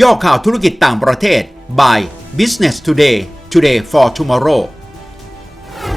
ย่อข่าวธุรกิจต่างประเทศ by Business Today Today for Tomorrow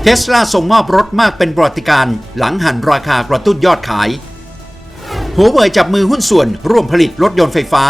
เทสลาส่งมอบรถมากเป็นประวัติการหลังหันราคากระตุ้นยอดขาย หัวเว่ยจับมือหุ้นส่วนร่วมผลิตรถยนต์ไฟฟ้า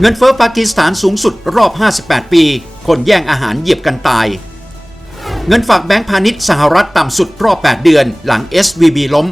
เงินเฟ้อปากีสถานสูงสุดรอบ 58 ปี คนแย่งอาหารเหยียบกันตาย เงินฝากแบงก์พาณิชย์สหรัฐต่ำสุดรอบ 8 เดือนหลัง SVB ล้ม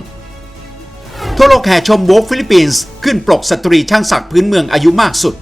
ทั่วโลกแห่ชมโวกฟิลิปปินส์ขึ้นปลกสตรีช่างศักดิ์พื้นเมืองอายุมากสุด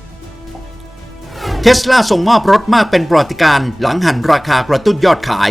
เทสลาส่งมอบรถมากเป็นประวัติการหลังหันราคากระตุ้นยอดขาย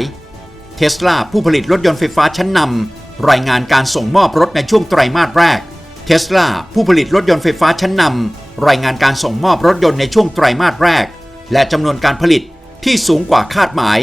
เทสลาผู้ผลิตรถยนต์ไฟฟ้าชั้นนำรายงานการส่งมอบรถในช่วงไตรมาสแรก เทสลาผู้ผลิตรถยนต์ไฟฟ้าชั้นนำรายงานการส่งมอบรถยนต์ในช่วงไตรมาสแรก และจำนวนการผลิตที่สูงกว่าคาดหมาย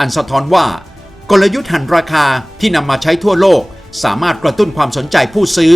อันสะท้อนว่ากลยุทธ์หันราคาที่นำมาใช้ทั่วโลก สามารถกระตุ้นความสนใจผู้ซื้อ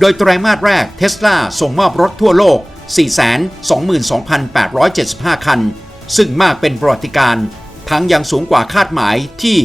โดยไตรมาสแรกเทสลาส่งมอบรถทั่วโลก 422,875 คัน ซึ่งมากเป็นประวัติการณ์ทั้งยังสูงกว่าคาดหมายที่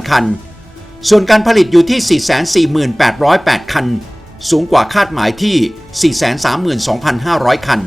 421,000 คัน ส่วนการผลิตอยู่ที่ 444,808คัน สูงกว่าคาดหมายที่ 432,500 คัน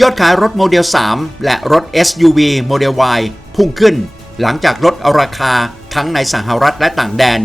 ยอดขายรถโมเดล 3 และรถ SUV โมเดล Y พุ่งขึ้นหลังจากลดราคา ทั้งในสหรัฐและต่างแดน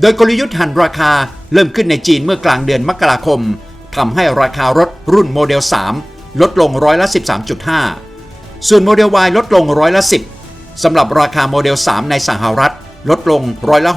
โดยกลยุทธ์หันราคาเริ่มขึ้นในจีนเมื่อกลางเดือนมกราคมทำให้ราคารถรุ่นโมเดล 3 ลดลงร้อยละ 13.5 ส่วนโมเดล Y ลดลงร้อยละ 10สำหรับราคาโมเดล 3 ในสหรัฐ ลดลงร้อยละ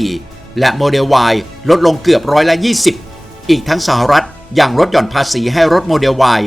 6.4 และโมเดล Y ลดลงเกือบร้อยละ 20 อีกทั้งสหรัฐยังลดหย่อนภาษีให้รถโมเดล Y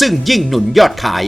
ซึ่งยิ่งหนุนยอดขาย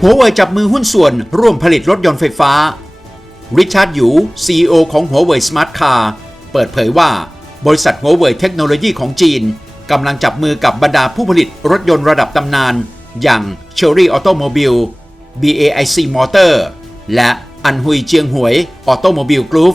หัวเว่ยจับมือหุ้นส่วนร่วมผลิตรถยนต์ไฟฟ้า ริชาร์ดหยู CEO ของหัวเว่ยสมาร์ทคาร์เปิดเผยว่า บริษัทหัวเว่ยเทคโนโลยีของจีนกำลังจับมือกับบรรดาผู้ผลิตรถยนต์ระดับตำนาน อย่าง Chery Automobile BAIC Motor และอันฮุยเจียงหวย Automobile Group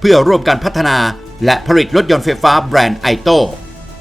เพื่อร่วมกันพัฒนาและผลิตรถยนต์ไฟฟ้าแบรนด์ไอโต้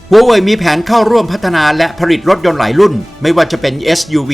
หัวเว่ยมีแผนเข้าร่วมพัฒนาและผลิตรถยนต์หลายรุ่น ไม่ว่าจะเป็น SUV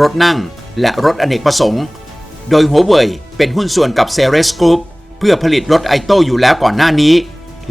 รถนั่ง และรถอเนกประสงค์ โดยหัวเว่ยเป็นหุ้นส่วนกับ c e r e s Group เพื่อผลิตรถไอโต้อยู่แล้วก่อนหน้านี้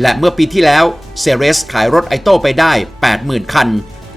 และเมื่อปีที่แล้ว c e r e s ขายรถไอโต้ไปได้ 80,000 คัน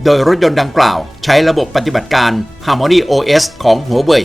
โดยรถยนต์ดังกล่าวใช้ระบบปฏิบัติการ Harmony OS ของหัวเว่ย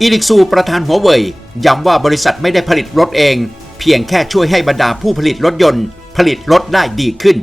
อีลิกซูประธานหัวเว่ยย้ำว่าบริษัทไม่ได้ผลิตรถเอง เพียงแค่ช่วยให้บรรดาผู้ผลิตรถยนต์ ผลิตรถได้ดีขึ้น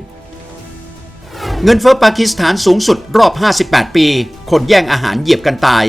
เงินเฟ้อปากีสถานสูงสุดรอบ 58 ปี คนแย่งอาหารเหยียบกันตาย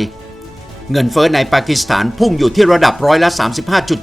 เงินเฟ้อในปากีสถานพุ่งอยู่ที่ระดับร้อยละ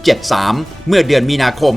35.73 เมื่อเดือนมีนาคม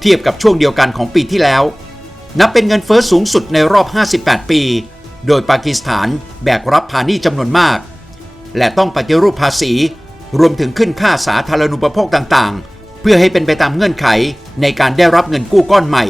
เทียบกับช่วงเดียวกันของปีที่แล้ว นับเป็นเงินเฟ้อสูงสุดในรอบ 58 ปี โดยปากีสถานแบกรับภาณีจำนวนมาก และต้องปฏิรูปภาษี รวมถึงขึ้นค่าสาธารณูปโภคต่างๆ เพื่อให้เป็นไปตามเงื่อนไขในการได้รับเงินกู้ก้อนใหม่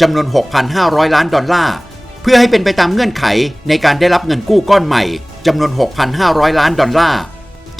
จำนวน 6,500 ล้านดอลลาร์เพื่อให้เป็นไปตามเงื่อนไขในการได้รับเงินกู้ก้อนใหม่จำนวน 6,500 ล้านดอลลาร์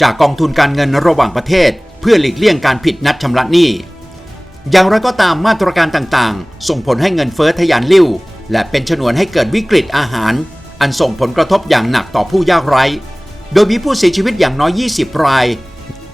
จากกองทุนการเงินระหว่างประเทศ เพื่อหลีกเลี่ยงการผิดนัดชำระหนี้ อย่างไรก็ตามมาตรการต่างๆ ส่งผลให้เงินเฟ้อทะยานลิ่ว และเป็นชนวนให้เกิดวิกฤตอาหาร อันส่งผลกระทบอย่างหนักต่อผู้ยากไร้ โดยมีผู้เสียชีวิตอย่างน้อย 20 ราย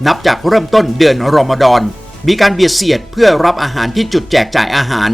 นับจากเริ่มต้นเดือนรอมฎอนมีการเบียดเสียดเพื่อรับอาหารที่จุดแจกจ่ายอาหาร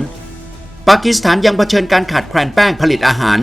ปากีสถานยังเผชิญการขาดแคลนแป้งผลิตอาหาร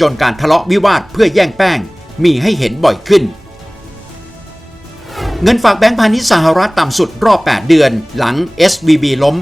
จนการทะเลาะวิวาทเพื่อแย่งแป้งมีให้เห็นบ่อยขึ้น เงินฝากแบงก์พาณิชย์สหรัฐต่ำสุดรอบ 8 เดือน หลัง SVB ล้ม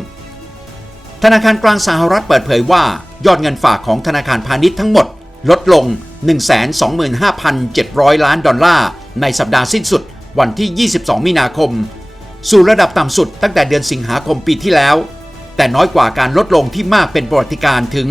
ธนาคารกลางสหรัฐเปิดเผยว่า ยอดเงินฝากของธนาคารพาณิชย์ทั้งหมด ลดลง 125,700 ล้านดอลลาร์ในสัปดาห์สิ้นสุดวันที่ 22 มีนาคม สู่ระดับต่ำสุดตั้งแต่เดือนสิงหาคมปีที่แล้ว แต่น้อยกว่าการลดลงที่มากเป็นประวัติการถึง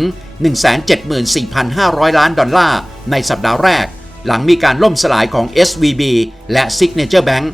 174,500 ล้านดอลลาร์ในสัปดาห์แรก หลังมีการล่มสลายของ SVB และ Signature Bank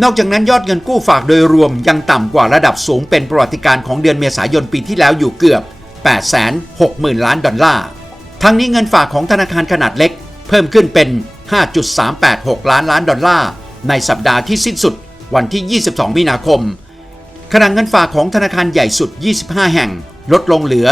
นอกจากนั้นยอดเงินกู้ฝากโดยรวมยังต่ำกว่าระดับสูงเป็นประวัติการณ์ของเดือนเมษายนปีที่แล้วอยู่เกือบ 860,000 ล้านดอลลาร์ ทั้งนี้เงินฝากของธนาคารขนาดเล็ก เพิ่มขึ้นเป็น 5.386 ล้านล้านดอลลาร์ ในสัปดาห์ที่สิ้นสุดวันที่ 22 มีนาคม ขณะเงินฝากของธนาคารใหญ่สุด 25 แห่ง ลดลงเหลือ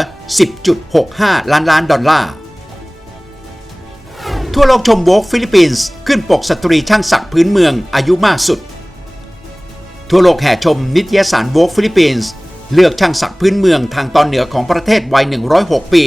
10.65 ล้านล้านดอลลาร์ ทั่วโลกชมโวกฟิลิปปินส์ขึ้นปกสตรีช่างศักดิ์พื้นเมืองอายุมากสุด ทั่วโลกแห่ชมนิตยสารโวกฟิลิปปินส์เลือกช่างศักดิ์พื้นเมืองทางตอนเหนือของประเทศวัย 106 ปี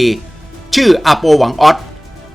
ชื่ออาโปหวังออต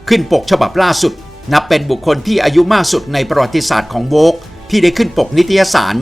ขึ้นปกฉบับล่าสุด นับเป็นบุคคลที่อายุมากสุดในประวัติศาสตร์ของโวกที่ได้ขึ้นปกนิตยสาร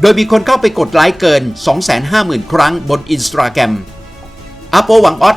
โดยมีคนเข้าไปกดไลค์เกิน 250,000 ครั้งบนอินสตาแกรมอาโปหวังออต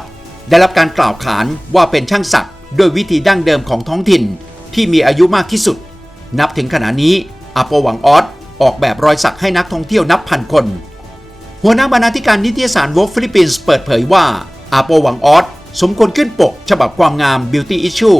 ได้รับการกล่าวขานว่าเป็นช่างศักดิ์ด้วยวิธีดั้งเดิมของท้องถิ่นที่มีอายุมากที่สุด นับถึงขณะนี้อาโปหวังออต ออกแบบรอยสักให้นักท่องเที่ยวนับพันคน หัวหน้าบรรณาธิการนิตยสารวอฟิลิปปินส์เปิดเผยว่าอาโปวังออสสมควรขึ้นปกฉบับความงาม Beauty Issue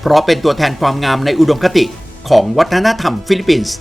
เพราะเป็นตัวแทนความงามในอุดมคติของวัฒนธรรมฟิลิปปินส์